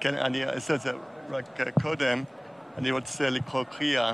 כן, אני אעשה את זה רק קודם. אני רוצה לקרוא קריאה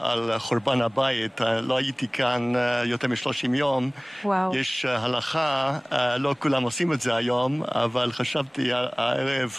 על חורבן הבית. לא הייתי כאן יותר משלושים יום. וואו. יש הלכה, לא כולם עושים את זה היום, אבל חשבתי הערב,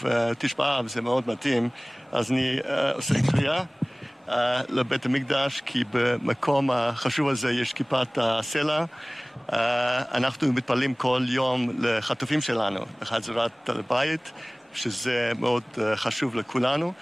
באב, זה מאוד מתאים. אז אני עושה קריאה לבית המקדש, כי במקום החשוב הזה יש כיפת הסלע. אנחנו מתפללים כל יום לחטופים שלנו, לחזרת הבית, שזה מאוד חשוב לכולנו.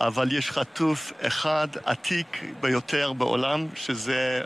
אבל יש חטוף אחד עתיק ביותר בעולם, שזה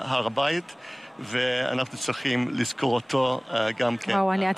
הר הבית, ואנחנו צריכים לזכור אותו גם כן. וואו, אני...